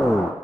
Oh.